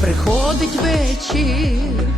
Приходить вечір,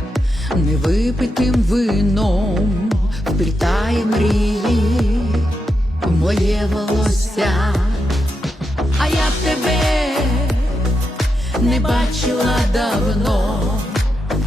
невипитим вином вплітає мрії в моє волосся, а я тебе не бачила давно,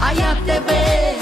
а я тебе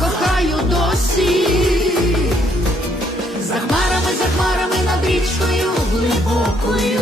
кохаю досі, за хмарами, за хмарами над річкою глибокою,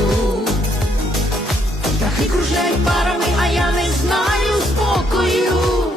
Птахи кружають парами я не знаю спокою.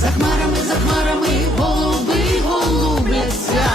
За хмарами, за хмарами голуби голубляться.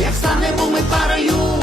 Як станемо ми парою,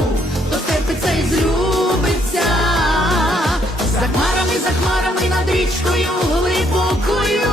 то терпиться і злюбиться. За хмарами, за хмарами над річкою глибокою.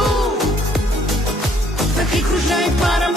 Птахи кружляють парами, а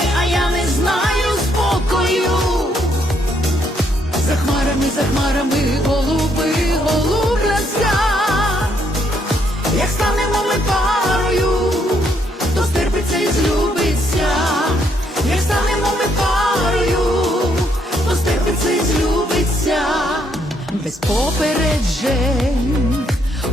попереджень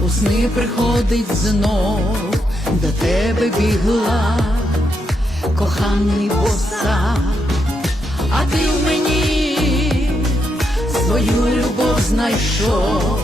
у сни приходить знов, до тебе бігла коханий боса, а ти в мені свою любов знайшов,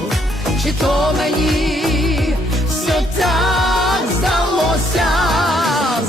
чи то мені все так здалося,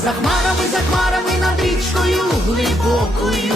за хмарами, за хмарами над річкою глибокою,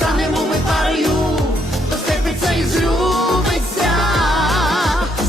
станемо ми парою, то стерпиться і злюбиться.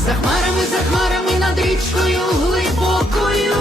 За хмарами, за хмарами над річкою глибокою.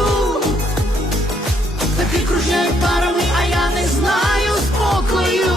Таки кружляють парами, а я не знаю спокою.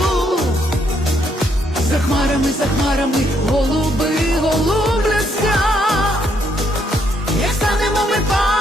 За хмарами, за хмарами голуби голубляться. Як станемо ми парою,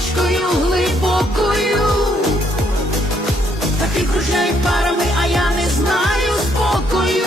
річкою глибокою, Такі кружляють парами, а я не знаю спокою.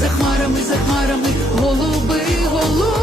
За хмарами, за хмарами, голуби, голуб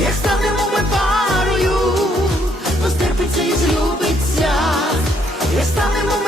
як станемо ми парою, постерпиться і злюбиться, як станемо.